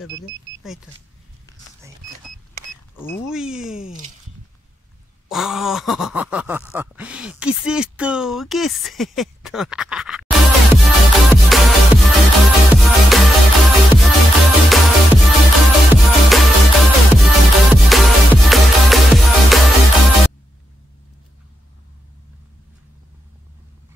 Se perdió. Ahí está. Ahí está. Uy. ¡Oh! ¿Qué es esto? ¿Qué es esto?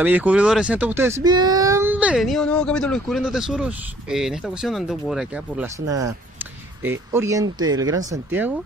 Hola descubridores, sean todos ustedes bienvenidos a un nuevo capítulo de Descubriendo Tesoros. Eh, en esta ocasión ando por acá, por la zona eh, oriente del Gran Santiago.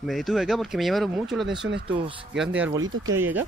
Me detuve acá porque me llamaron mucho la atención estos grandes arbolitos que hay acá.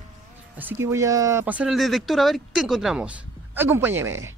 Así que voy a pasar el detector a ver qué encontramos. Acompáñeme.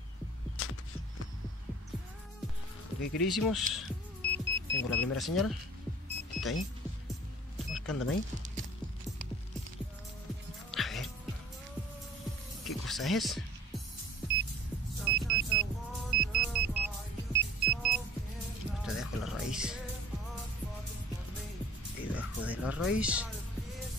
Ok, queridísimos. Tengo la primera señal. Está ahí. Marcándome ahí. ¿Qué cosa es? Está debajo de la raíz. Debajo de la raíz.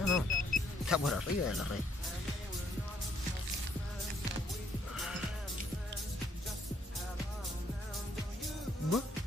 No, no. Está por arriba de la raíz.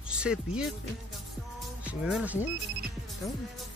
Se pierde. ¿Se me ve la señal? Está bueno.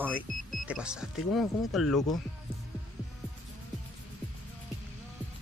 Ay, te pasaste. ¿Cómo, cómo tan loco?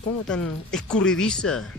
¿Cómo tan escurridiza?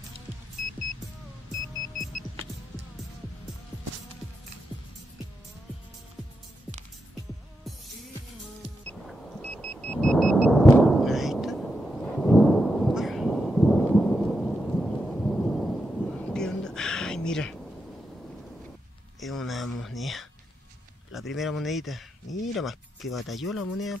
La primera monedita. Mira más que batalló la moneda.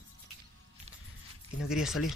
Y no quería salir.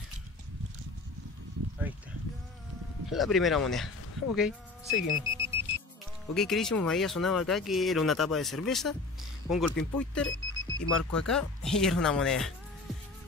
Ahí está. La primera moneda. Ok, seguimos. Ok, queridísimos, había sonado acá que era una tapa de cerveza. Pongo el pinpointer y marco acá y era una moneda.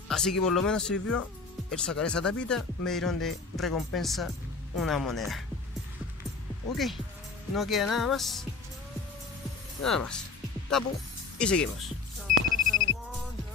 Así que por lo menos sirvió el sacar esa tapita. Me dieron de recompensa una moneda. Ok, no queda nada más. Nada más. Tapo y seguimos.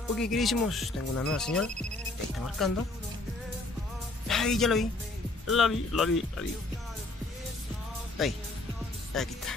Ok, queridísimos, tengo una nueva señal. Ahí está marcando. Ay, ya lo vi. La vi, la vi, la vi. Ahí. Aquí está.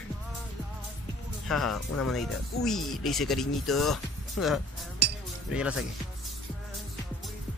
Jaja, una monedita. Uy, le hice cariñito. Pero ya la saqué.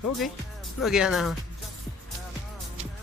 Ok, no queda nada.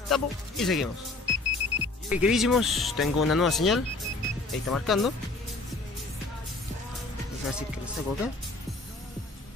Tapo y seguimos. Ok, queridísimos, tengo una nueva señal. Ahí está marcando. Decir que la saco acá.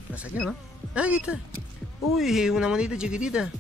La saqué, ¿no? Ah, aquí está. Uy, una monedita chiquitita.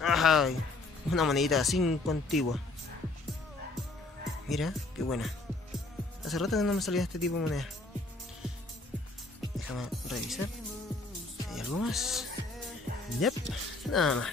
Ay, una monedita 5 antigua. Mira, qué buena. Hace rato que no me salía este tipo de moneda. Déjame revisar. Hay algo más. Yep, nada más.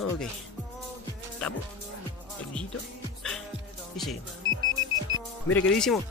Ok. Tapo. El. Y seguimos. Mira, queridísimo.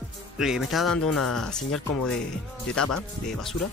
Eh, me estaba dando una señal como de, tapa, de basura.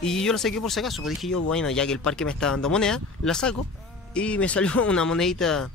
Y yo la saqué por si acaso. Pues dije yo, bueno, ya que el parque me está dando moneda, la saco. Y me salió una monedita.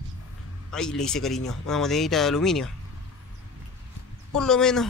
Ahí le hice cariño. Una monedita de aluminio. Por lo menos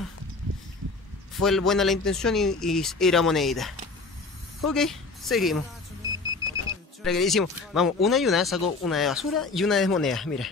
fue buena la intención y, era monedita. Ok, seguimos. Mira, queridísimo. Vamos, una y una. Saco una de basura y una de moneda. Mira.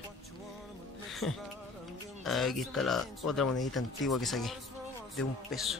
Aquí está la otra monedita antigua que saqué. De un peso.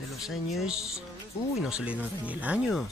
De los años. Uy, no se le nota ni el año.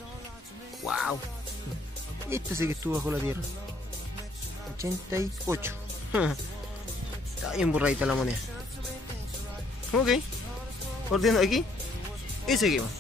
Wow. Este sí que estuvo bajo la tierra. 88. Está bien borradita la moneda. Ok. Ordenando aquí. Y seguimos.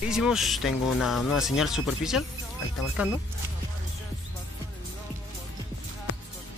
Hicimos. Tengo una nueva señal superficial. Ahí está marcando.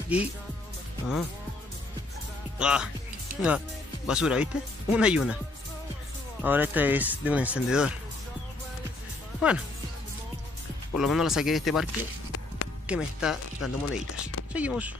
Y. Ah. Ah, basura, ¿viste? Una y una. Ahora esta es de un encendedor. Bueno, por lo menos la saqué de este parque que me está dando moneditas. Seguimos.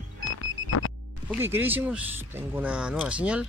Ok, queridísimos, tengo una nueva señal.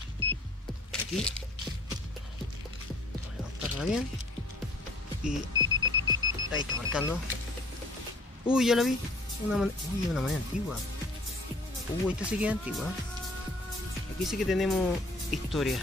Aquí. Vamos a levantarla bien. Y ahí está marcando. Uy, ya la vi. Una. Uy, una moneda antigua. Uy, esta sí que es antigua. Aquí dice que tenemos historia.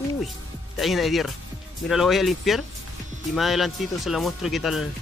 Uy, está llena de tierra. Mira, lo voy a limpiar y más adelantito se la muestro qué tal,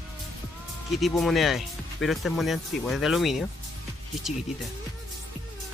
qué tipo de moneda es. Pero esta es moneda antigua, es de aluminio y es chiquitita.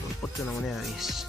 No importa una moneda de 10.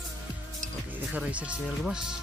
Ok, deja revisar si hay algo más.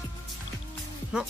No,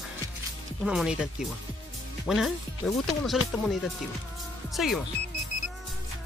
una monedita antigua. Buena, ¿eh? Me gusta cuando sale esta monedita antigua. Seguimos.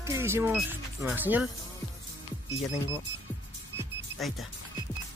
¿Qué hicimos? Nueva señal. Y ya tengo... Ahí está.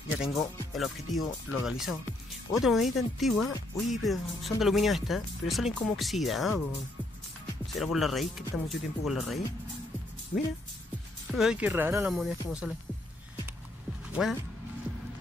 Ya tengo el objetivo localizado. Otra monedita antigua. Uy, pero son de aluminio esta. Pero salen como oxidados. ¿Será por la raíz? Que está mucho tiempo con la raíz. Mira. Ay, qué rara la moneda como sale. Bueno.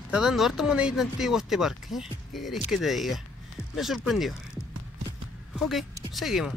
Está dando harta monedita antigua este parque. ¿eh? ¿Qué queréis que te diga? Me sorprendió. Ok, seguimos.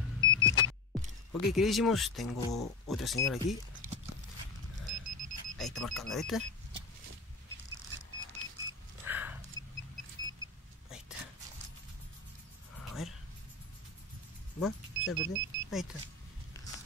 Ok, queridísimos, tengo otra señal aquí. Ahí está marcando, ¿viste? Se perdió. Ahí está.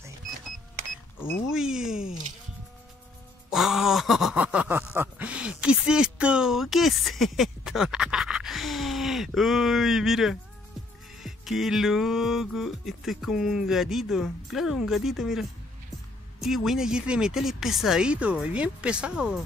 Ahí está. Uy. ¡Oh! ¿Qué es esto? ¿Qué es esto? Uy, mira. Qué loco. Esto es como un gatito. Claro, un gatito, mira. Qué buena y es de metal, es pesadito, bien pesado.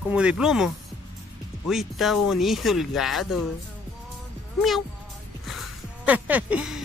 Como de plomo. Uy, está bonito el gato. Miau.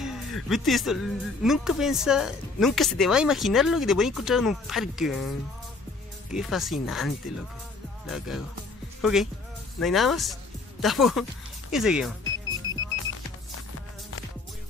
¿Viste esto? Nunca pensa, nunca se te va a imaginar lo que te puede encontrar en un parque. Qué fascinante, loco. La cago. Ok, no hay nada más. Tapo y seguimos.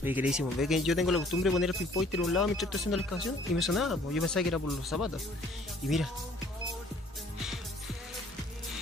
Oye, queridísimo, ve que yo tengo la costumbre de poner el pinpointer a un lado mientras estoy haciendo la excavación y me sonaba, pues yo pensaba que era por los zapatos. Y mira.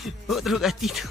Otro gatito.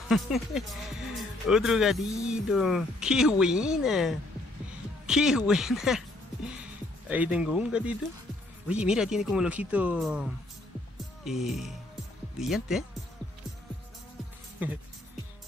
Otro gatito. ¡Qué buena! ¡Qué buena! Ahí tengo un gatito. Oye, mira, tiene como el ojito eh, brillante, ¿eh?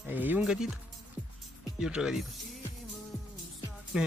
Ahí hay un gatito y otro gatito.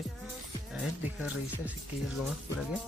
A ver, deja revisar si es que hay algo más por acá.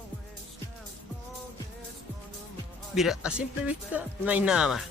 Mira, a simple vista no hay nada más.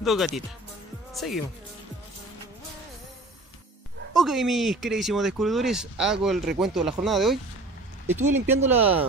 Dos gatitas. Seguimos. Ok, mis queridísimos descubridores, hago el recuento de la jornada de hoy. Estuve limpiando la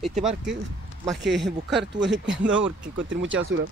este parque, más que buscar, estuve limpiando porque encontré mucha basura.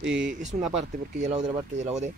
Eh, es una parte, porque ya la otra parte ya la boté.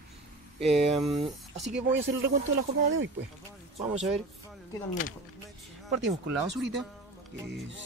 Eh, así que voy a hacer el recuento de la jornada de hoy, pues. Vamos a ver qué tal me fue. Partimos con la basurita.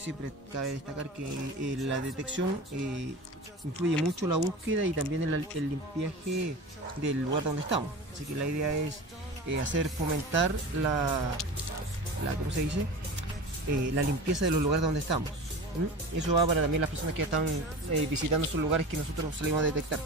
Siempre cabe destacar que eh, la detección eh, influye mucho la búsqueda y también el, el, limpiaje del lugar donde estamos. Así que la idea es eh, hacer fomentar la, ¿cómo se dice? Eh, la limpieza de los lugares donde estamos. Eso va para también las personas que están eh, visitando esos lugares que nosotros salimos a detectar.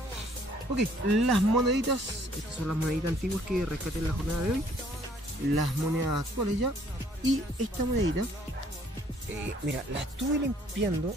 Ok, las moneditas, estas son las moneditas antiguas que rescaté en la jornada de hoy, las monedas actuales ya, y esta monedita, mira, la estuve limpiando,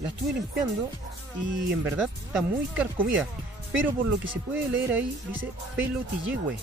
la estuve limpiando y en verdad está muy carcomida, pero por lo que se puede leer ahí dice pelotillehue.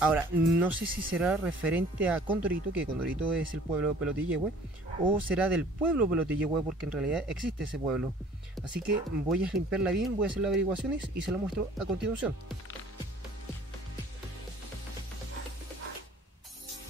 Ahora, no sé si será referente a Condorito, que Condorito es el pueblo de Pelotillehue, o será del pueblo Pelotillehue, porque en realidad existe ese pueblo. Así que voy a limpiarla bien, voy a hacer las averiguaciones y se la muestro a continuación.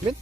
¿Ven?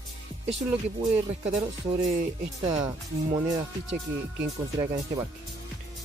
Eso es lo que pude rescatar sobre esta moneda ficha que encontré acá en este parque.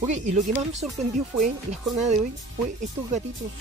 Ok, y lo que más me sorprendió fue, la jornada de hoy, fue estos gatitos.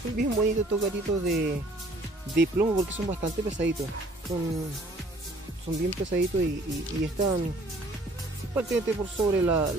Son bien bonitos estos gatitos de, de plomo porque son bastante pesaditos. Son, son bien pesaditos y, y, y están prácticamente por sobre la,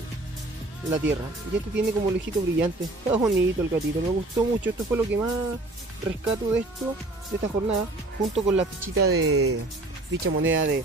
la tierra. Y este tiene como lejito brillante. Está bonito el gatito, me gustó mucho. Esto fue lo que más rescato de esto, de esta jornada, junto con la fichita de ficha moneda de,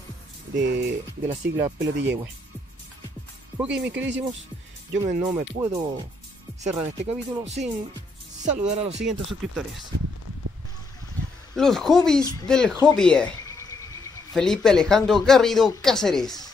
de, de la sigla Pelotillehue. Ok, mis queridísimos, yo me, no me puedo cerrar este capítulo sin saludar a los siguientes suscriptores. Los hobbies del hobby. Felipe Alejandro Garrido Cáceres.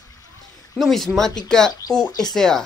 Numismática USA.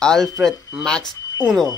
Alfred Max 1.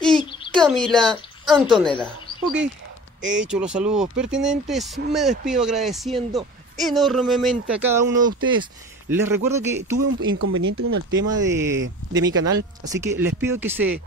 Y Camila Antonella. Ok, he hecho los saludos pertinentes. Me despido agradeciendo enormemente a cada uno de ustedes Les recuerdo que tuve un inconveniente con el tema de, de mi canal, así que les pido que se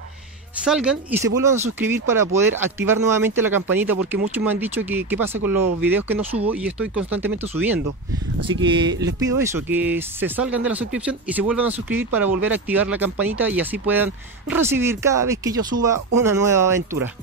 salgan y se vuelvan a suscribir para poder activar nuevamente la campanita porque muchos me han dicho que qué pasa con los videos que no subo y estoy constantemente subiendo. Así que les pido eso que se salgan de la suscripción y se vuelvan a suscribir para volver a activar la campanita y así puedan recibir cada vez que yo suba una nueva aventura.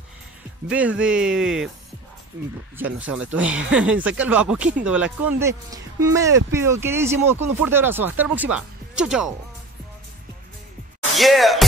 Desde ya no sé dónde estoy. En San Carlos Apoquindo Las Condes me despido queridísimos con un fuerte abrazo. Hasta la próxima. Chao Yeah.